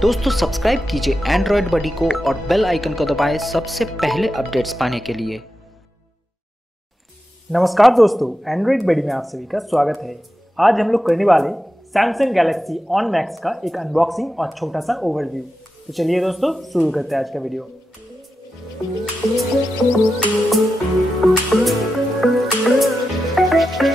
दोस्तों सब्सक्राइब कीजिए एंड्रॉयड बडी को और बेल आइकन को दबाएँ सबसे पहले अपडेट्स पाने के लिए। नमस्कार दोस्तों एंड्रॉइड बडी में आप सभी का स्वागत है। आज हम लोग करने वाले सैमसंग गैलेक्सी ऑन मैक्स का एक अनबॉक्सिंग और छोटा सा ओवरव्यू तो चलिए दोस्तों, शुरू करते हैं आज का वीडियो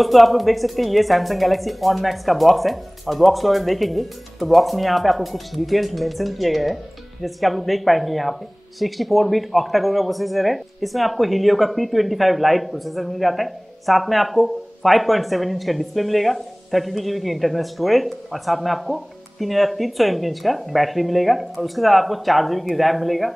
दोस्तों, आप लोग देख सकते हैं, ये सैमसंग गैलेक्सी ऑन मैक्स का बॉक्स है। और बॉक्स को अगर देखेंगे तो बॉक्स में यहाँ पे आपको कुछ डिटेल्स मेंशन किए गए हैं, जैसे कि आप लोग देख पाएँगे यहाँ पे। 64 बिट ऑक्टा का प्रोसेसर है। इसमें आपको हीलियो का P25 लाइट प्रोसेसर मिल जाता है। साथ में आपको 5.7 इंच का डिस्प्ले मिलेगा थर्टी टू की इंटरनल स्टोरेज और साथ में आपको तीन हज़ार तीन सौ एम का बैटरी मिलेगा, और उसके साथ आपको चार की रैम मिलेगा।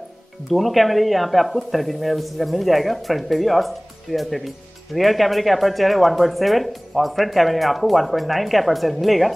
दोनों कैमरे यहाँ पे आपको थर्टीन मेगा का मिल जाएगा फ्रंट पे भी और रियर पे भी। रियर कैमरे का अपर्चर है 1.7 और फ्रंट कैमरे में आपको 1.9 का अपर्चर मिलेगा।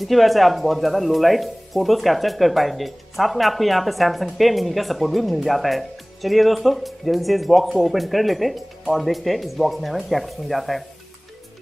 जिसकी वजह से आप बहुत ज़्यादा लो लाइट फ़ोटोज़ कैप्चर कर पाएँगे। साथ में आपको यहाँ पे सैमसंग पे मिनी का सपोर्ट भी मिल जाता है। चलिए दोस्तों, जल्दी से इस बॉक्स को ओपन कर लेते और देखते हैं इस बॉक्स में हमें क्या कुछ मिल जाता है।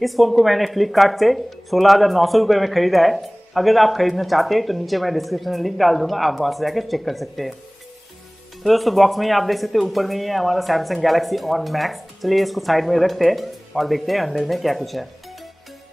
इस फ़ोन को मैंने फ्लिपकार्ट से सोलह हज़ार नौ सौ रुपये में खरीदा है। अगर आप खरीदना चाहते हैं तो नीचे मैं डिस्क्रिप्शन में लिंक डाल दूँगा, आप वहाँ से जाकर चेक कर सकते हैं। तो दोस्तों बॉक्स में ही आप देख सकते हैं, ऊपर में ही है हमारा सैमसंग गैलेक्सी ऑन मैक्स चलिए इसको साइड में रखते हैं और देखते हैं अंदर में क्या कुछ है।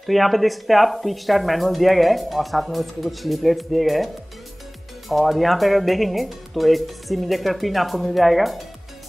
तो यहाँ पे देख सकते हैं आप क्विक स्टार्ट मैनुअल दिया गया है और साथ में उसके कुछ स्लीपलेट्स दिए गए हैं। और यहाँ पे अगर देखेंगे तो एक सिम इंजेक्टर पिन आपको मिल जाएगा।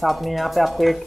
साथ में यहाँ पे आपको एक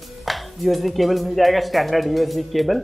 यूएसबी केबल मिल जाएगा स्टैंडर्ड यूएसबी केबल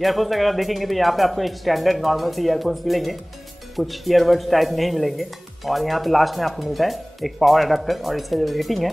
ईयरफोन्स अगर देखेंगे तो यहाँ पे आपको एक स्टैंडर्ड नॉर्मल से ईयरफोन्स मिलेंगे। कुछ ईयरबड्स टाइप नहीं मिलेंगे। और यहाँ पे लास्ट में आपको मिलता है एक पावर अडाप्टर और इसका जो रेटिंग है,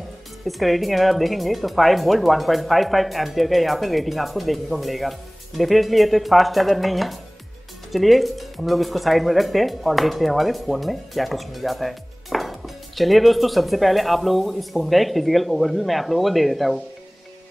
इसका रेटिंग अगर आप देखेंगे तो 5 वोल्ट 1.55 एम्पियर का यहाँ पे रेटिंग आपको देखने को मिलेगा। डेफिनेटली ये तो एक फास्ट चार्जर नहीं है। चलिए, हम लोग इसको साइड में रखते हैं और देखते हैं हमारे फ़ोन में क्या कुछ मिल जाता है। चलिए दोस्तों, सबसे पहले आप लोगों को इस फ़ोन का एक फ़िज़िकल ओवरव्यू मैं आप लोगों को दे देता हूँ।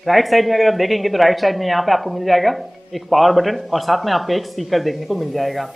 राइट साइड में अगर आप देखेंगे तो राइट साइड में यहाँ पे आपको मिल जाएगा एक पावर बटन और साथ में आपको एक स्पीकर देखने को मिल जाएगा।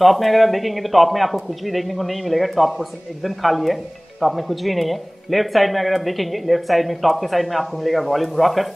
टॉप में अगर आप देखेंगे तो टॉप में आपको कुछ भी देखने को नहीं मिलेगा। टॉप पोर्सन एकदम खाली है। टॉप में कुछ भी नहीं है। लेफ़्ट साइड में अगर आप देखेंगे लेफ़्ट साइड में टॉप के साइड में आपको मिलेगा वॉल्यूम रॉकर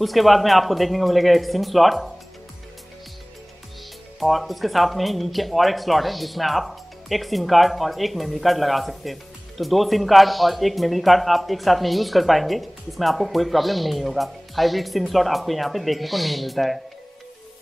उसके बाद में आपको देखने को मिलेगा एक सिम स्लॉट और उसके साथ में ही नीचे और एक स्लॉट है जिसमें आप एक सिम कार्ड और एक मेमोरी कार्ड लगा सकते हैं। तो दो सिम कार्ड और एक मेमोरी कार्ड आप एक साथ में यूज़ कर पाएँगे। इसमें आपको कोई प्रॉब्लम नहीं होगा। हाइब्रिड सिम स्लॉट आपको यहाँ पे देखने को नहीं मिलता है।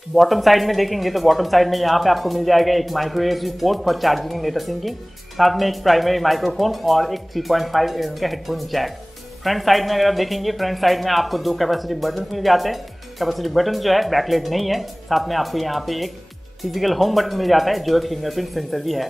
बॉटम साइड में देखेंगे तो बॉटम साइड में यहाँ पे आपको मिल जाएगा एक micro USB port for charging and data syncing साथ में एक प्राइमरी माइक्रोफोन और एक 3.5 पॉइंट का हेडफोन जैक फ्रंट साइड में अगर आप देखेंगे फ्रंट साइड में आपको दो कैपेसिटी बटन मिल जाते हैं। कैपेसिटी बटन जो है बैकलेट नहीं है। साथ में आपको यहाँ पे एक फ़िज़िकल होम बटन मिल जाता है, जो एक फिंगरप्रिंट सेंसर भी है।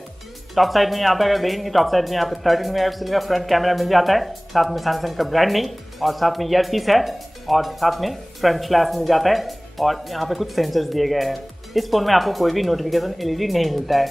टॉप साइड में यहाँ पे अगर देखेंगे टॉप साइड में यहाँ पे थर्टीन मेगापिक्सल का फ्रंट कैमरा मिल जाता है। साथ में सैमसंग का ब्रांडिंग और साथ में ईयरपीस है, और साथ में फ्रंट फ्लैश मिल जाता है। और यहाँ पे कुछ सेंसर्स दिए गए हैं। इस फ़ोन में आपको कोई भी नोटिफिकेशन एलईडी नहीं मिलता है।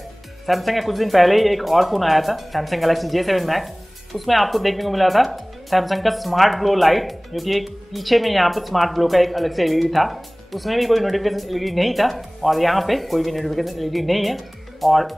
सैमसंग का कुछ दिन पहले ही एक और फ़ोन आया था Samsung Galaxy J seven Max उसमें आपको देखने को मिला था सैमसंग का स्मार्ट ग्लो लाइट जो कि एक पीछे में यहाँ पर स्मार्ट ग्लो का एक अलग से एलईडी था। उसमें भी कोई नोटिफिकेशन एलईडी नहीं था और यहाँ पे कोई भी नोटिफिकेशन एलईडी नहीं है और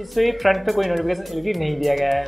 इससे फ्रंट पे कोई नोटिफिकेशन एलईडी नहीं दिया गया है।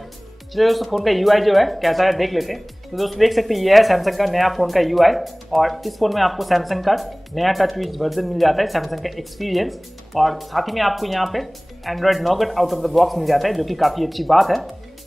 चलिए दोस्तों फ़ोन का UI जो है, कैसा है, देख लेते हैं। तो दोस्तों, देख सकते हैं, ये है सैमसंग का नया फ़ोन का UI और इस फ़ोन में आपको सैमसंग का नया टच विच वर्जन मिल जाता है सैमसंग का एक्सपीरियंस और साथ ही में आपको यहाँ पे Android Nougat out of the box मिल जाता है, जो कि काफ़ी अच्छी बात है।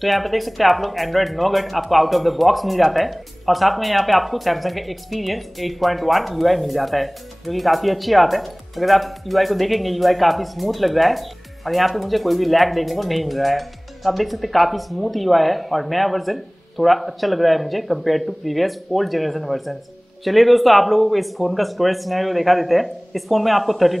तो यहाँ पे देख सकते हैं आप लोग एंड्रॉयड नोगट आपको आउट ऑफ़ द बॉक्स मिल जाता है। और साथ में यहाँ पे आपको सैमसंग का एक्सपीरियंस 8.1 यूआई मिल जाता है, जो कि काफ़ी अच्छी बात है। अगर आप यूआई को देखेंगे यूआई काफ़ी स्मूथ लग रहा है और यहाँ पे मुझे कोई भी लैग देखने को नहीं मिल रहा है। आप देख सकते हैं काफ़ी स्मूथ यूआई है और नया वर्जन थोड़ा अच्छा लग रहा है मुझे compare to previous old generation version चलिए दोस्तों, आप लोगों को इस फ़ोन का स्टोरेज सिनेरियो दिखा देते हैं। इस फ़ोन में आपको 32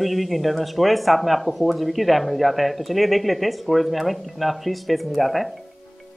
टू की इंटरनल स्टोरेज साथ में आपको 4 जीबी की रैम मिल जाता है। तो चलिए देख लेते हैं स्टोरेज में हमें कितना फ्री स्पेस मिल जाता है।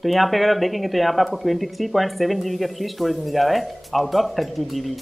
तो यहाँ पे अगर आप देखेंगे तो यहाँ पे आपको 23.7 जीबी का फ्री स्टोरेज मिल जा रहा है आउट ऑफ़ 32 जीबी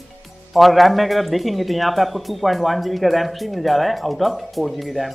और रैम में अगर आप देखेंगे तो यहाँ पे आपको 2.1 जीबी का रैम फ्री मिल जा रहा है आउट ऑफ़ 4 जीबी रैम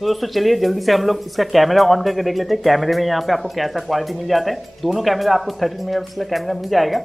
तो दोस्तों, चलिए जल्दी से हम लोग इसका कैमरा ऑन करके देख लेते हैं। कैमरे में यहाँ पे आपको कैसा क्वालिटी मिल जाता है। दोनों कैमरा आपको थर्टीन मेगा कैमरा मिल जाएगा।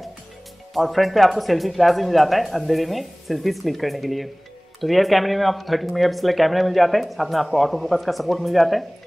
और फ्रंट पे आपको सेल्फी फ्लैश भी मिल जाता है अंधेरे में सेल्फीज क्लिक करने के लिए। तो रियर कैमरे में आपको थर्टीन मेगा कैमरा मिल जाता है। साथ में आपको ऑटो फोकस का सपोर्ट मिल जाता है।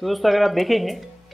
तो दोस्तों, अगर आप देखेंगे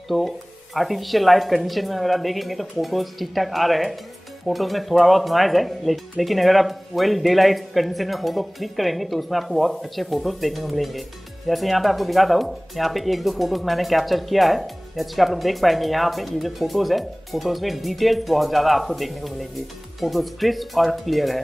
तो आर्टिफिशियल लाइट कंडीशन में अगर आप देखेंगे तो फ़ोटोज़ ठीक ठाक आ रहे हैं। फ़ोटोज़ में थोड़ा बहुत नॉइज़ है लेकिन अगर आप वेल डे लाइट कंडीशन में फ़ोटो क्लिक करेंगे तो उसमें आपको बहुत अच्छे फ़ोटोज़ देखने को मिलेंगे। जैसे यहाँ पे आपको दिखाता हूँ, यहाँ पे एक दो फ़ोटोज़ मैंने कैप्चर किया है, जैसे कि आप लोग देख पाएँगे यहाँ पे ये जो फ़ोटोज़ है फ़ोटोज़ में डिटेल्स बहुत ज़्यादा आपको देखने को मिलेंगी। फ़ोटोज़ क्रिस्प और क्लियर है।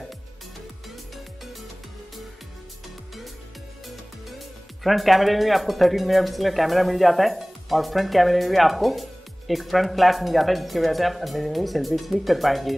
फ्रंट कैमरे में भी आपको 13 मेगापिक्सल का कैमरा मिल जाता है और फ्रंट कैमरे में भी आपको एक फ्रंट फ्लैश मिल जाता है, जिसकी वजह से आप अंदर में भी सेल्फी क्लिक कर पाएँगे।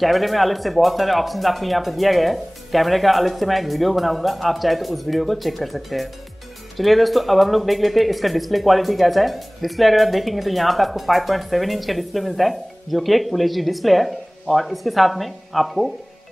कैमरे में अलग से बहुत सारे ऑप्शंस आपको यहाँ पर दिया गया है। कैमरे का अलग से मैं एक वीडियो बनाऊँगा, आप चाहे तो उस वीडियो को चेक कर सकते हैं। चलिए दोस्तों, अब हम लोग देख लेते हैं इसका डिस्प्ले क्वालिटी कैसा है। डिस्प्ले अगर आप देखेंगे तो यहाँ पे आपको 5.7 इंच का डिस्प्ले मिलता है, जो कि एक फुल एचडी डिस्प्ले है। और इसके साथ में आपको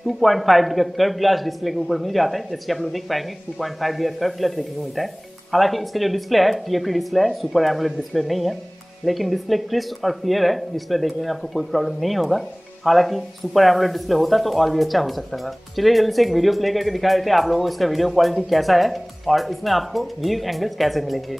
2.5 डी का कर्व ग्लास डिस्प्ले के ऊपर मिल जाता है जैसे कि आप लोग देख पाएँगे 2.5 डी का कर्व ग्लास देखने को मिलता है। हालाँकि इसका जो डिस्प्ले है टी डिस्प्ले है सुपर एमोलेड डिस्प्ले नहीं है, लेकिन डिस्प्ले क्रिस्प और क्लियर है डिस्प्ले देखने में आपको कोई प्रॉब्लम नहीं होगा। हालाँकि सुपर एमोलेड डिस्प्ले होता तो और भी अच्छा हो सकता था। चलिए जल्दी से एक वीडियो प्ले करके दिखा देते हैं आप लोगों को इसका वीडियो क्वालिटी कैसा है और इसमें आपको व्यू एंगल्स कैसे मिलेंगे।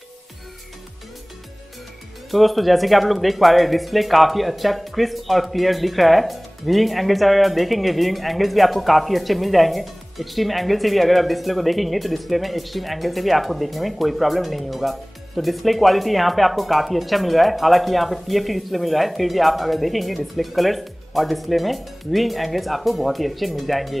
तो दोस्तों, जैसे कि आप लोग देख पा रहे हैं डिस्प्ले काफ़ी अच्छा क्रिस्प और क्लियर दिख रहा है। व्यूइंग एंगल्स अगर आप देखेंगे व्यूइंग एंगल्स भी आपको काफ़ी अच्छे मिल जाएँगे। एक्सट्रीम एंगल से भी अगर आप डिस्प्ले को देखेंगे तो डिस्प्ले में एक्सट्रीम एंगल से भी आपको देखने में कोई प्रॉब्लम नहीं होगा। तो डिस्प्ले क्वालिटी यहाँ पे आपको काफ़ी अच्छा मिल रहा है। हालाँकि यहाँ पे टी डिस्प्ले मिल रहा है, फिर भी आप अगर देखेंगे डिस्प्ले कलर्स और डिस्प्ले में व्यूइंग एंगल्स आपको बहुत ही अच्छे मिल जाएँगे।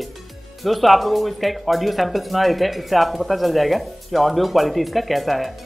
दोस्तों, आप लोगों को इसका एक ऑडियो सैंपल सुना देते हैं, इससे आपको पता चल जाएगा कि ऑडियो क्वालिटी इसका कैसा है।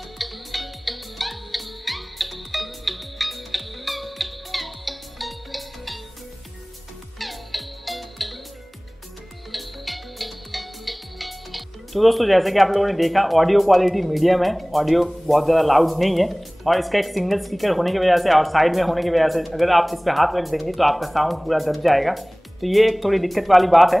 तो दोस्तों, जैसे कि आप लोगों ने देखा ऑडियो क्वालिटी मीडियम है। ऑडियो बहुत ज़्यादा लाउड नहीं है। और इसका एक सिंगल स्पीकर होने की वजह से और साइड में होने की वजह से अगर आप इस पर हाथ रख देंगे तो आपका साउंड पूरा दब जाएगा। तो ये एक थोड़ी दिक्कत वाली बात है।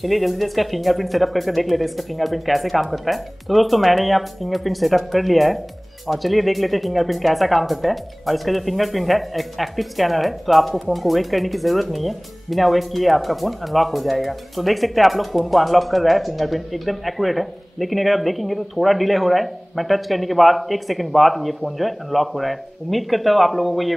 चलिए जल्दी से इसका फिंगरप्रिंट सेटअप करके देख लेते हैं, इसका फिंगरप्रिंट कैसे काम करता है। तो दोस्तों, मैंने यहाँ फिंगरप्रिंट सेटअप कर लिया है। और चलिए देख लेते हैं फिंगरप्रिंट कैसा काम करता है। और इसका जो फिंगरप्रिंट है, एक एक्टिव स्कैनर है तो आपको फ़ोन को वेक करने की ज़रूरत नहीं है। बिना वेक किए आपका फ़ोन अनलॉक हो जाएगा। तो देख सकते हैं आप लोग फ़ोन को अनलॉक कर रहा है फिंगरप्रिंट एकदम एक्यूरेट है। लेकिन अगर आप देखेंगे तो थोड़ा डिले हो रहा है। मैं टच करने के बाद, एक सेकंड बाद ये फ़ोन जो है अनलॉक हो रहा है। उम्मीद करता हूँ आप लोगों को ये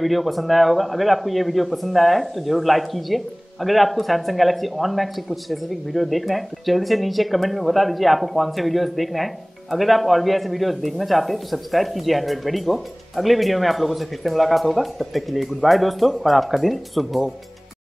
वीडियो पसंद आया होगा। अगर आपको ये वीडियो पसंद आया है तो ज़रूर लाइक कीजिए। अगर आपको सैमसंग गैलेक्सी ऑन मैक्स की कुछ स्पेसिफिक वीडियो देखना है तो जल्दी से नीचे कमेंट में बता दीजिए, आपको कौन से वीडियोस देखना है। अगर आप और भी ऐसे वीडियोस देखना चाहते हैं तो सब्सक्राइब कीजिए एंड्रॉइड बडी को। अगले वीडियो में आप लोगों से फिर से मुलाकात होगा। तब तक के लिए गुड बाय दोस्तों, और आपका दिन शुभ हो।